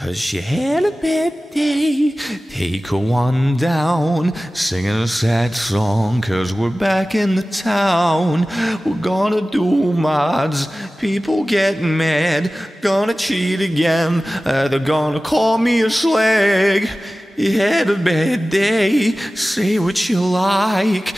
Cause she had a bad day. Take her one down, singing a sad song. Cause we're back in the town. We're gonna do mods. People getting mad. Gonna cheat again. Uh, they're gonna call me a slag. You had a bad day. Say what you like.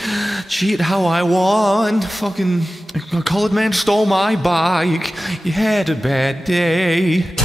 Cheat how I want. Fucking a colored man stole my bike. You had a bad day.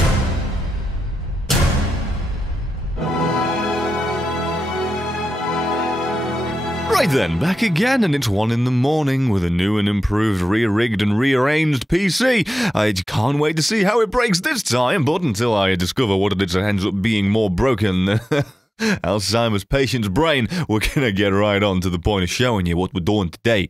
Right then, back again, and it's one in the morning with a new and improved, re-rigged and rearranged PC. I can't wait to see how it breaks this time, but until I discover what it ends up being more broken Alzheimer's patient's brain, we're gonna get right on to the point of showing you what we're doing today.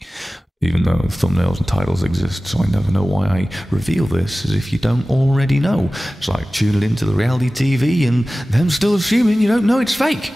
Even though thumbnails and titles exist, so I never know why I reveal this as if you don't already know. It's like tuning into the reality TV and them still assuming you don't know it's fake.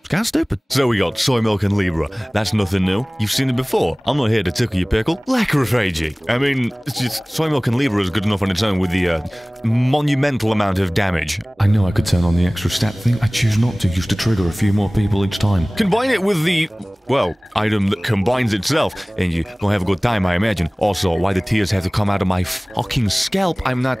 It's kind of stupid. So we got soy milk and Libra. That's nothing new. You've seen it before. I'm not here to tickle your pickle. Lachryphagy. I mean, it's just soy milk and Libra is good enough on its own with the uh, monumental amount of damage. I know I could turn on the extra stat thing. I choose not to, used to trigger a few more people each time. Combine it with the well, item that combines itself, and you gonna have a good time, I imagine. Also, why the tears have to come out of my fucking scalp, I'm not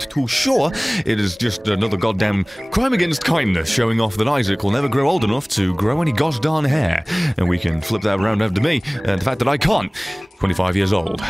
too sure. It is just another goddamn crime against kindness, showing off that Isaac will never grow old enough to grow any gosh darn hair. And we can flip that around over me, and the fact that I can't. 25 years old.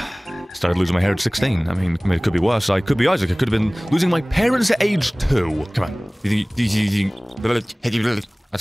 Started losing my hair at 16. I mean, it could be worse. I could be Isaac. I could have been losing my parents at age 2. Come on.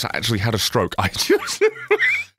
I actually had a stroke. I just...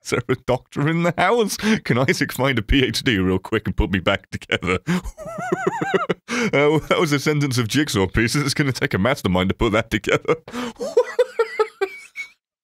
Is there a doctor in the house? Can Isaac find a PhD real quick and put me back together? uh, that was a sentence of jigsaw pieces. It's going to take a mastermind to put that together.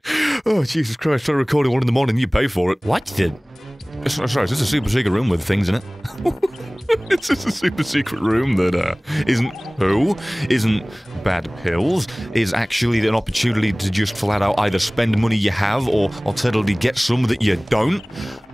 oh, Jesus Christ. Try recording one in the morning, you pay for it. What Sorry, is this a super secret room with things in it? it's just a super secret room that uh, isn't who, isn't bad pills, is actually an opportunity to just flat out either spend money you have or alternatively get some that you don't.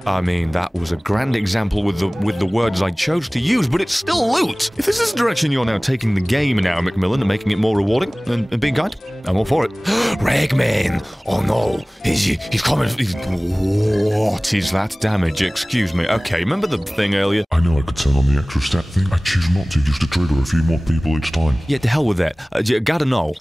I mean, that was a grand example with the with the words I chose to use, but it's still loot. If this is the direction you're now taking the game now, McMillen, and making it more rewarding and, and being kind, I'm all for it. Ragman! Oh no, he's he's coming. He's, what is that damage? Excuse me. Okay, remember the thing earlier? I know I could turn on the extra stat thing. I choose not to, just to trigger a few more people each time. Yeah, to hell with that. Uh, gotta know.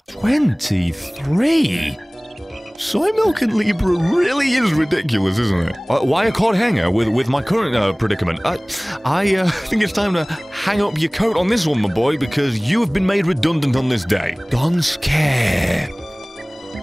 Twenty-three. Soy milk and Libra really is ridiculous, isn't it? Uh, why a coat hanger with, with my current uh, predicament? Uh, I uh, think it's time to hang up your coat on this one, my boy, because you have been made redundant on this day. Don't scare.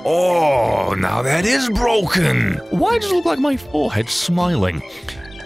Oh, now that is broken. Why does it look like my forehead's smiling?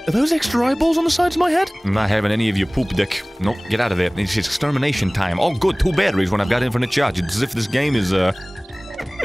Are those extra eyeballs on the sides of my head? I'm not having any of your poop dick. Nope, get out of there. It's extermination time. Oh, good, two batteries when I've got infinite charge. It's as if this game is, uh...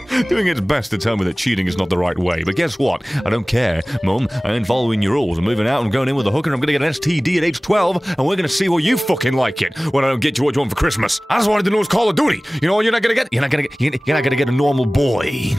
doing its best to tell me that cheating is not the right way. But guess what? I don't care, Mum. I ain't following your rules. I'm moving out. I'm going in with a hooker. I'm gonna get an STD at age 12, and we're gonna see what you fucking like it when I don't get you what you want for Christmas. I just wanted to know it's Call of Duty. You know you're not gonna get? You're not gonna get. You're not gonna get a normal boy.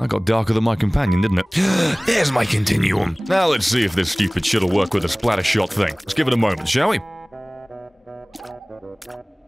I got darker than my companion, didn't it? There's my continuum. Now let's see if this stupid shit'll work with a splatter shot thing. Let's give it a moment, shall we?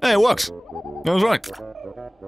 Hey, it works. I was right.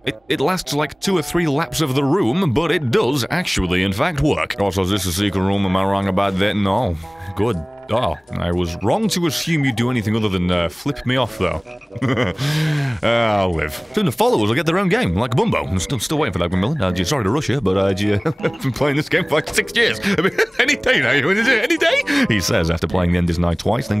It, it lasts like two or three laps of the room, but it does actually, in fact, work. Also, is this a secret room? Am I wrong about that? No. Good. Oh, I was wrong to assume you'd do anything other than uh, flip me off, though. I'll live. Soon the followers will get their own game, like Bumbo. I'm still, still waiting for that, McMillen. Uh, sorry to rush you, but uh, I've been playing this game for like six years. I mean, any day now, is it? any day? He says after playing the End is Nigh twice, then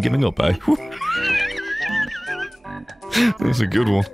giving up, eh? That's a good one.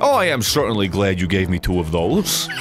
Oh, I am certainly glad you gave me two of those.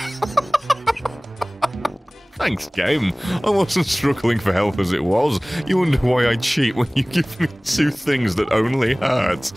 Thanks, game. I wasn't struggling for help as it was. You wonder why I cheat when you give me two things that only hurt.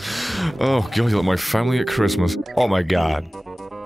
Oh, God, you're like my family at Christmas. Oh, my God.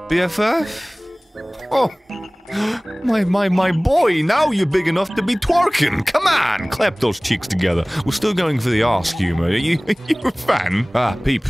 BFF? Oh. My, my, my boy, now you're big enough to be twerking. Come on, clap those cheeks together. We're still going for the arse humor. Are you, are you a fan? Ah, peep.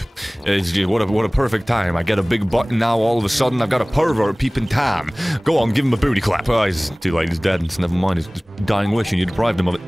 It's what a, what a perfect time. I get a big butt now all of a sudden I've got a pervert peeping Tom. Go on, give him a booty clap. Oh, he's too late, he's dead. It's never mind, just dying wish and you deprived him of it.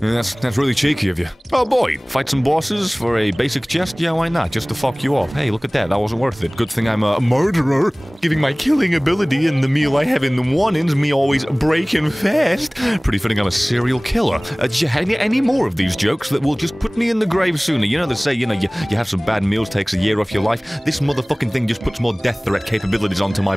That's, that's really cheeky of you. Oh boy, fight some bosses for a basic chest? Yeah, why not? Just to fuck you off. Hey, look at that. That wasn't worth it. Good thing I'm a murderer. Giving my killing ability and the meal I have in the mornings, me always breaking fast. Pretty fitting I'm a serial killer. Uh, do you have any, any more of these jokes that will just put me in the grave sooner? You know, they say, you know, you, you have some bad meals, takes a year off your life. This motherfucking thing just puts more death threat capabilities onto my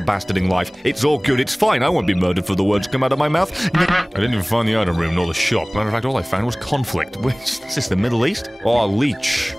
bastarding life. It's all good, it's fine. I won't be murdered for the words come out of my mouth. I didn't even find the item room nor the shop. Matter of fact, all I found was conflict. Wait, is this the Middle East? Oh, leech.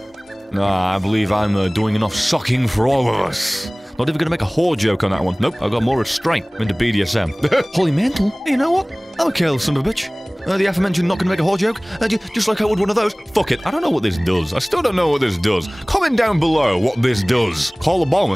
Nah, I believe I'm uh, doing enough sucking for all of us. Not even gonna make a whore joke on that one. Nope, I got more restraint into BDSM. Holy mantle. You know what? I'm a kill son of a bitch. Uh, the aforementioned not gonna make a whore joke. Uh, ju- just like I would one of those. Fuck it. I don't know what this does. I still don't know what this does. Comment down below what this does. Call the bomber.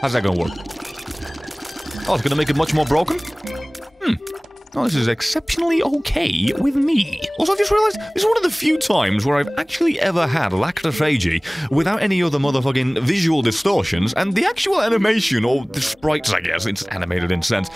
How's that gonna work? Oh, it's gonna make it much more broken? Oh, this is exceptionally okay with me. Also, I've just realized this is one of the few times where I've actually ever had lachryphagy without any other motherfucking visual distortions, and the actual animation, or the sprites, I guess, it's animated in sense,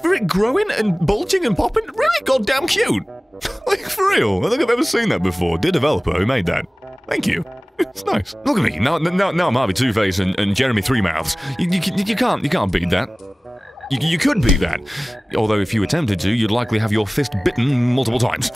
for it growing and bulging and popping, really goddamn cute. like, for real. I think I've ever seen that before. Dear developer who made that. Thank you. It's nice. Look at me. Now, now, now I'm Harvey Two Face and, and Jeremy Three Mouths. You, you, you can't, you can't beat that. You, you could beat that. Although if you attempted to, you'd likely have your fist bitten multiple times.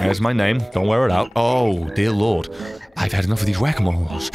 There's my name. Don't wear it out. Oh, dear lord. I've had enough of these whack-a-moles.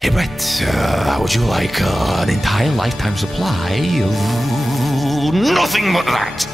Hey, Brett, uh, would you like uh, an entire lifetime supply of nothing but that?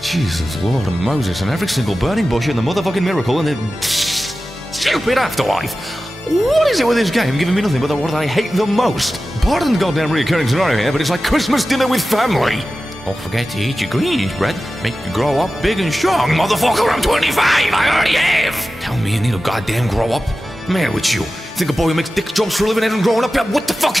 Jesus, Lord Moses, and every single burning bush in the motherfucking miracle and the stupid afterlife. What is it with this game giving me nothing but the what I hate the most? Pardon the goddamn reoccurring scenario here, but it's like Christmas dinner with family. Don't forget to eat your greens, Brett. Make you grow up big and strong, motherfucker. I'm 25. I already have. Tell me you need a goddamn grow up. Man, with you. Think a boy who makes dick jokes for a living and growing up? What the fuck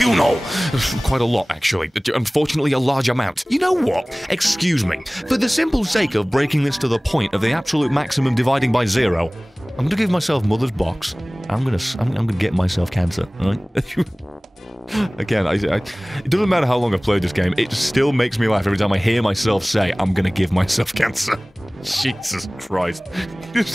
you know? Quite a lot, actually. Unfortunately, a large amount. You know what? Excuse me. For the simple sake of breaking this to the point of the absolute maximum dividing by zero, I'm gonna give myself mother's box. I'm gonna, I'm, I'm gonna get myself cancer. Right? Again, I, I, it doesn't matter how long I've played this game. It still makes me laugh every time I hear myself say, "I'm gonna give myself cancer." Jesus Christ! Just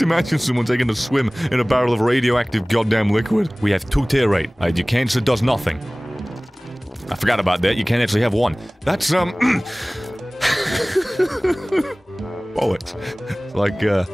imagine someone taking a swim in a barrel of radioactive goddamn liquid. We have two tier rate. Uh, your cancer does nothing. I forgot about that. You can't actually have one. That's um. Bollocks. Like uh.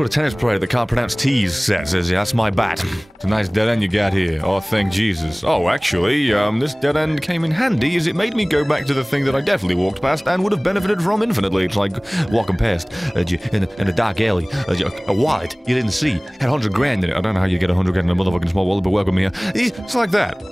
What a tennis player that can't pronounce T's says, is that's my bat. It's a nice dead end you got here. Oh, thank Jesus. Oh, actually, um, this dead end came in handy as it made me go back to the thing that I definitely walked past and would have benefited from infinitely. It's like walking past uh, in, a, in a dark alley, uh, a wallet you didn't see, had 100 grand in it. I don't know how you get 100 grand in a motherfucking small wallet, but welcome here. It's like that.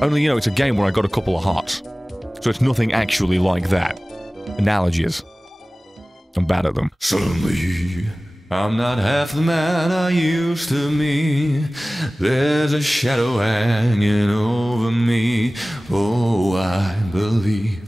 Only, you know, it's a game where I got a couple of hearts. So it's nothing actually like that. Analogies. I'm bad at them. Suddenly, I'm not half the man I used to be. There's a shadow hanging over me. Oh, I believe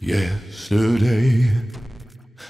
yesterday.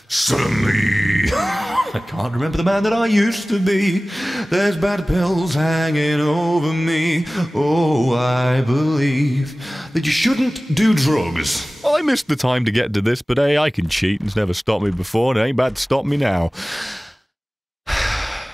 Suddenly, I can't remember the man that I used to be. There's bad pills hanging over me. Oh, I believe that you shouldn't do drugs. Well, I missed the time to get to this, but hey, I can cheat. It's never stopped me before, and it ain't bad to stop me now.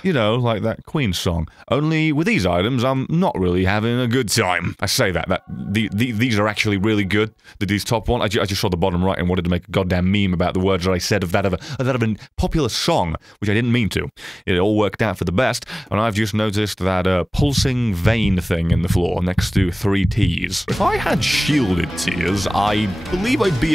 You know, like that Queen song. Only with these items, I'm not really having a good time. I say that. That the, the, these are actually really good. The, these top one. I, ju- I just saw the bottom right and wanted to make a goddamn meme about the words that I said of that of a, of that of a popular song, which I didn't mean to. It all worked out for the best, and I've just noticed that uh, pulsing vein thing in the floor next to three T's. If I had shielded tears, I believe I'd be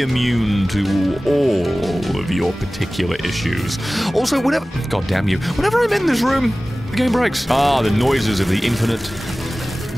immune to all of your particular issues. Also, whenever, god damn you, whenever I'm in this room, the game breaks. Ah, the noises of the infinite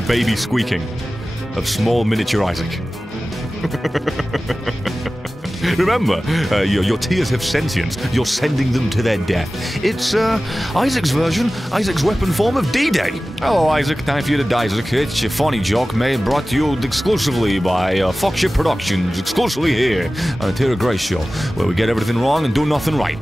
baby squeaking of small miniature Isaac. Remember, uh, your, your tears have sentience. You're sending them to their death. It's uh, Isaac's version, Isaac's weapon form of D-Day. Hello, Isaac. Time for you to die, Isaac. It's a funny joke made brought to you exclusively by uh, Foxship Productions, exclusively here on the Tear of Grace Show, where we get everything wrong and do nothing right.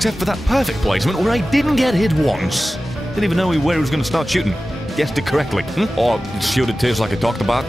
Except for that perfect placement where I didn't get hit once. Didn't even know where he was going to start shooting. Guessed it correctly. Hmm? Or shielded tears like I talked about.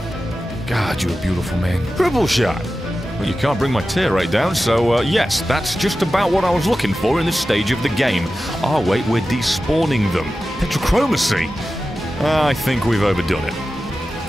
God, you're a beautiful man. Triple shot. Well, you can't bring my tear rate down, so uh, yes, that's just about what I was looking for in this stage of the game. Oh, wait, we're despawning them. Petrochromacy. I think we've overdone it.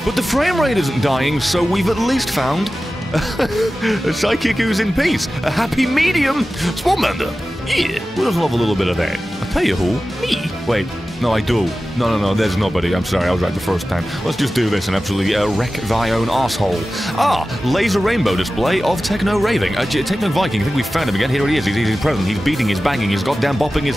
But the frame rate isn't dying, so we've at least found a psychic who's in peace. A happy medium. Spawmander. Yeah, doesn't love a little bit of that? I tell you who. Me. Wait, no, I do. No, no, no, there's nobody. I'm sorry, I was right the first time. Let's just do this and absolutely uh, wreck thy own asshole. Ah, laser rainbow display of Techno Raving. Uh, Techno Viking, I think we found him again. Here he is. He's, he's present. He's beating, he's banging, he's goddamn bopping his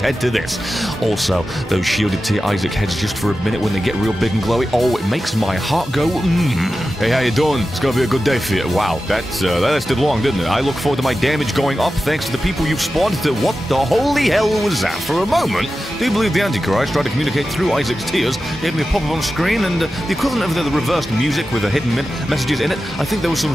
head to this. Also, those shielded T Isaac heads just for a minute when they get real big and glowy. Oh, it makes my heart go mmm. Hey, how you doing? It's gonna be a good day for you. Wow, that's, uh, that lasted long, didn't it? I look forward to my damage going up thanks to the people you've spawned to what the holy hell was that? For a moment, do you believe the Antichrist tried to communicate through Isaac's tears, gave me a pop-up on screen, and uh, the equivalent of the, the, reversed music with the hidden messages in it. I think there was some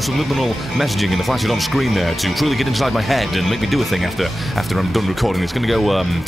subliminal messaging in the flash on screen there to truly get inside my head and make me do a thing after after I'm done recording. It's gonna go, um...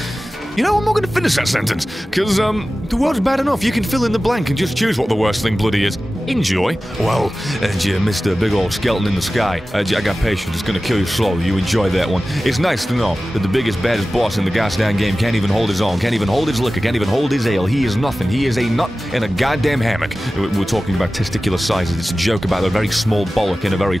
You know, I'm not going to finish that sentence, because, um, the word's bad enough. You can fill in the blank and just choose what the worst thing bloody is. Enjoy. Well, and you missed a big old skeleton in the sky. Uh, I got patience. It's going to kill you slowly. You enjoy that one. It's nice to know that the biggest, baddest boss in the goddamn game can't even hold his own, can't even hold his liquor, can't even hold his ale. He is nothing. He is a nut in a goddamn hammock. We're talking about testicular sizes. It's a joke about a very small bollock in a very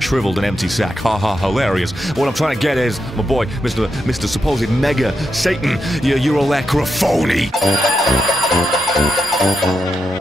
shriveled and empty sack. Ha ha, hilarious. What I'm trying to get is, my boy, Mr. Mr. Supposed Mega Satan, you you're a lacrophony.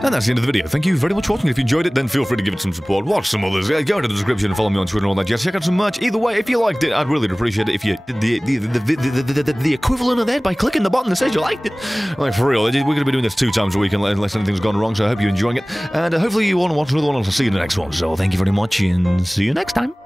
And that's the end of the video. Thank you very much for watching. If you enjoyed it, then feel free to give it some support. Watch some others. Go into the description and follow me on Twitter and all that jazz. Check out some merch. Either way, if you liked it, I'd really appreciate it if you did the, the, the, the, the, equivalent of that by clicking the button that says you liked it. Like, for real, we're going to be doing this two times a week unless anything's gone wrong, so I hope you're enjoying it. And uh, hopefully you want to watch another one, I'll see you in the next one. So thank you very much, and see you next time.